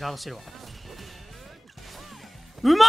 ガードしてるわ。うまっ。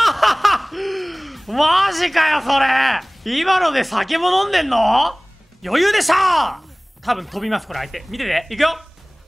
マジかよそれ。今ので酒も飲んでんの？余裕でした多分飛びますこれ相手。見てていくよ。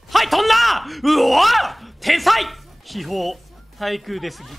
はい飛んだ。うわ天才。秘宝。対空出過ぎ。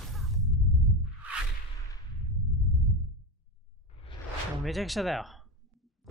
もうめちゃくちゃだよ。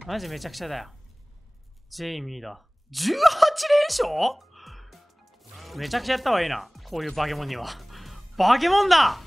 マジめちゃくちゃだよ。ジェイミーだ。18連勝？めちゃくちゃやった方がいいな。こういうバケモンには。バケモンだ！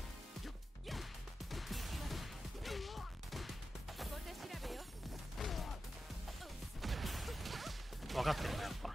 分かってるなやっぱ。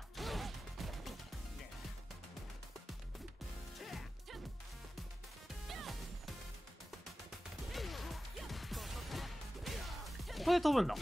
ここで飛ぶんだ。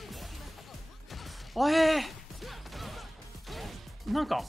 あえー、なんか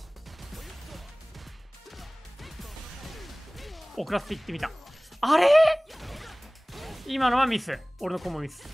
遅らせていってみた。あれ？今のはミス。俺のコンボミス。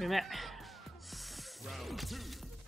うめ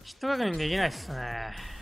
ヒット確認できないっすね。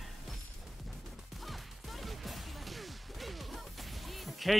ケーオ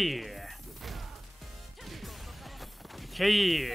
ッケー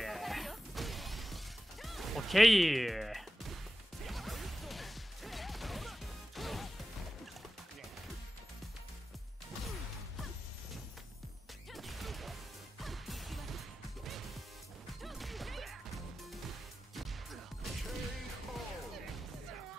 オッケー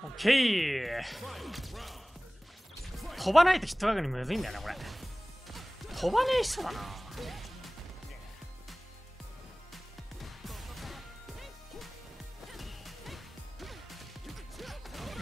オッケー飛ばないとヒット確認むずいんだよなこれ飛ばねえ人だな。う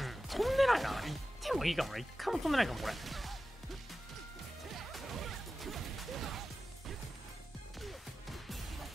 ん。飛んでないな行ってもいいかもな。一回も飛んでないかもこれ。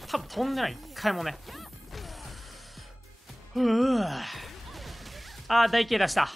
多分飛んでない。一回もね。ふうあー台形出した。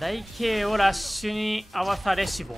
台形をラッシュに合わされ死亡。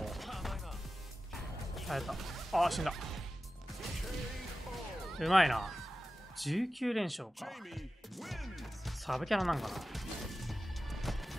あやった。あー死んだ。うまいな。19連勝か。サブキャラなんかな。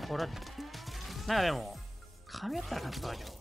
これなんかでも噛み合ったら勝ちそうだけど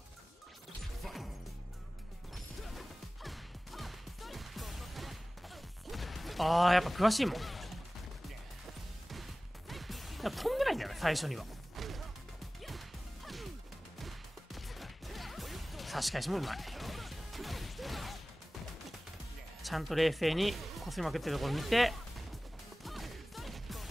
あーやっぱ詳しいもん。や飛んでないんだよね最初には。差し返しもうまい。ちゃんと冷静にこすりまくってるところ見て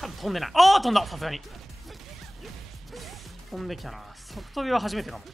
多分飛んでない。ああ飛んだ。さすがに。飛んできたな。速飛びは初めてかも。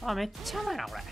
あめっちゃうまいなこれ。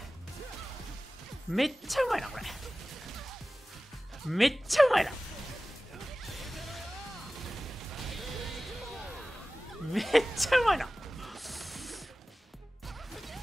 めっちゃうまいなこれ。めっちゃうまいな。めっちゃうまいな。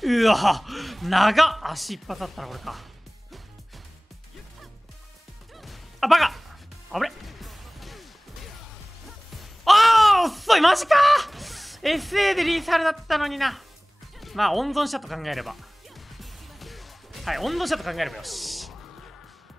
うわ長っ。足一発だったらこれか。あバカ。あぶれあー遅いマジか。SA でリーサルだったのにな。まあ温存したと考えれば。はい温存したと考えればよし。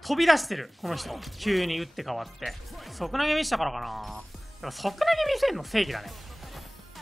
飛び出してるこの人。急に打って変わって。即投げ見したからかな。でも即投げ見せんの正義だね。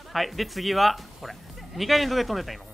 はいで次はこれ。2回連続で飛んでた今。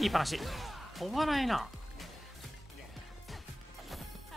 いい話飛ばないな。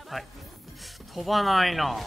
はい。飛ばないな。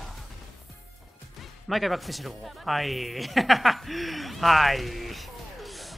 毎回バックスしてるここ。はい。はい。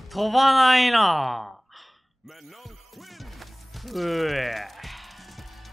飛ばないな。うえ。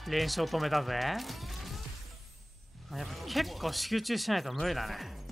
連勝止めたぜ。やっぱ結構集中しないと無理だね。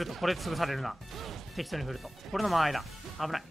振るとこれ潰されるな。適当に振るとこれの間合いだ。危ない。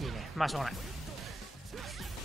いいね。まあしょうがない。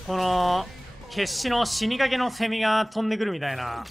この決死の死にかけのセミが飛んでくるみたいな。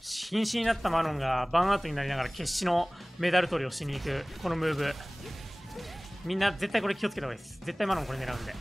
瀕死になったマノンがバーンアウトになりながら決死のメダル取りをしに行く。このムーブ。みんな絶対これ気をつけた方がいいです。絶対マノンこれ狙うんで。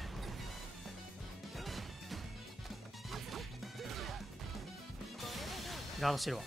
ガードしてるわ。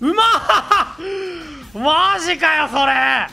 うまっ！マジかよそれ！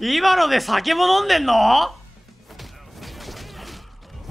今ので酒も飲んでんの？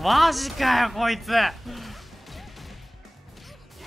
マジかよこいつ。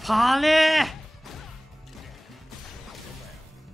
パネー。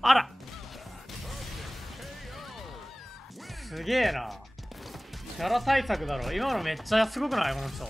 あら。すげえな。キャラ対策だろ。今のめっちゃすごくない？この人。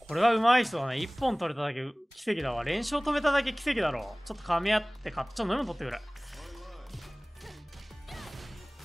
これはうまい人だね。1本取れただけ奇跡だわ。連勝止めただけ奇跡だろ。ちょっと噛み合ってかっちょ飲み物取ってくれ。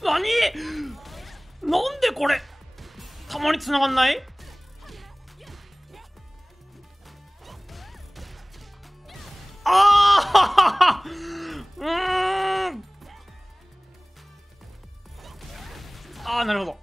何？なんでこれ？たまに繋がんない？ああなるほど。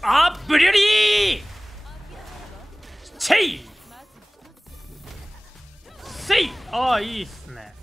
あブリュリーチェイセイああいいっすね。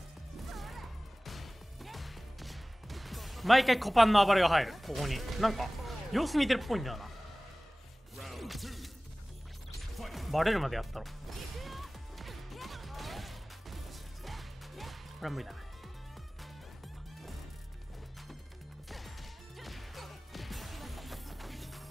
毎回コパンの暴れが入るここに。なんか様子見てるっぽいんだよな。バレるまでやったろ。これは無理だな。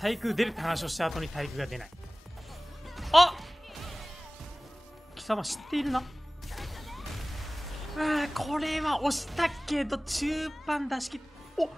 対空出るって話をした後に対空が出ない。あ！貴様知っているな。あーこれは押したけど中盤出し切っお！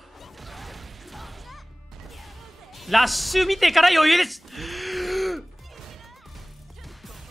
ラッシュ見てから余裕でし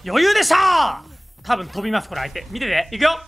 余裕でした。多分飛びますこれ相手。見てて。いくよ。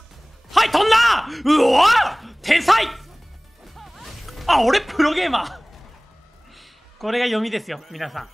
はい飛んだ。うわ天才。あ俺プロゲーマーこれが読みですよ皆さん。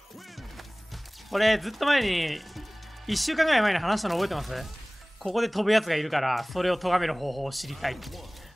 これずっと前に1週間ぐらい前に話したの覚えてます？ここで飛ぶやつがいるからそれを咎める方法を知りたい。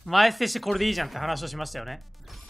前捨てしてこれでいいじゃんって話をしましたよね。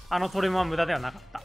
あのトレモは無駄ではなかった。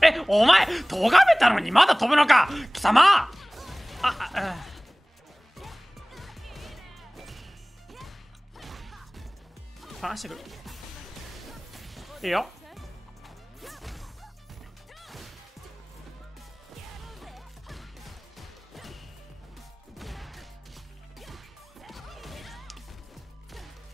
えお前咎めたのにまだ飛ぶのか！貴様！ああ。話してくるいいよ。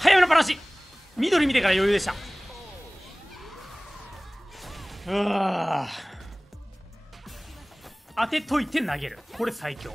早めの話緑見てから余裕でした。うわ当てといて投げる。これ最強。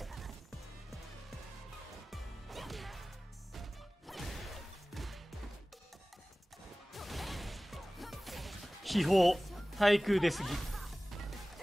秘宝対空出過ぎ。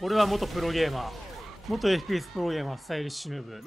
これは元プロゲーマー。元 FPS プロゲーマースタイリッシュヌーブ。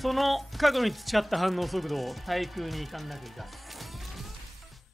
その過去に培った反応速度を対空にいかんなく生かす。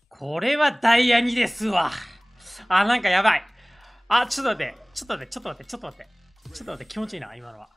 これはダイヤ2ですわ。あなんかやばい。あちょっと待って。ちょっと待って。ちょっと待って。ちょっと待って。ちょっと待って。気持ちいいな今のは。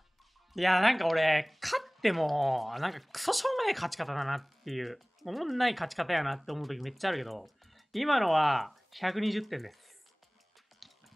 いやなんか俺勝ってもなんかクソしょうもない勝ち方だなっていう。おもんない勝ち方やなって思う時めっちゃあるけど今のは120点です。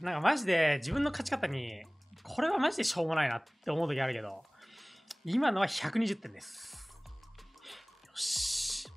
なんかマジで自分の勝ち方にこれはマジでしょうもないなって思う時あるけど今のは120点です。よし。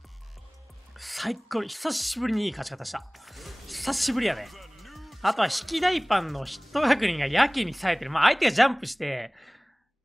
最高久しぶりにいい勝ち方した。久しぶりやねあとは引き大パンのヒット確認がやけに冴えてる。まあ相手がジャンプして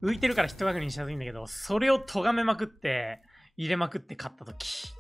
浮いてるからヒット確認しやすいんだけどそれを咎めまくって入れまくって勝った時。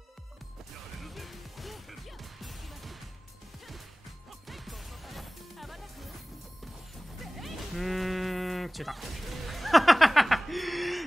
うん中断。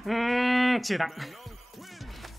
うーん中断。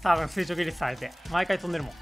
多分垂直入れされて毎回飛んでるもん。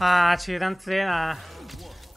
あー中断強えな。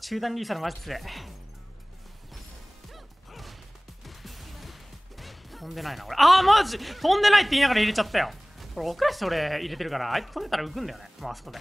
中断リーサルマジ強え。飛んでないな俺。あーマジ！飛んでないって言いながら入れちゃったよ。これ奥らし俺入れてるから。あいつ飛んでたら浮くんだよね。もうあそこで。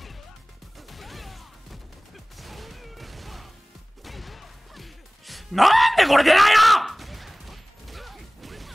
なんでこれ出ないの！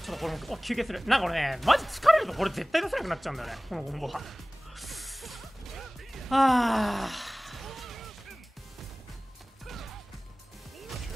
ちょっとこれも休憩する。なんか俺ねマジ疲れるとこれ絶対出せなくなっちゃうんだよね。このコンボは。はあ。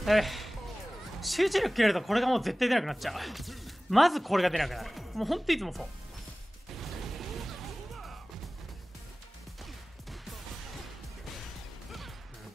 え集中力切れるとこれがもう絶対出なくなっちゃう。まずこれが出なくなる。もうほんといつもそう。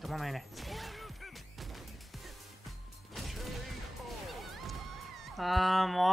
うん止まないね。あーもう